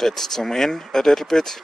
Let's zoom in a little bit.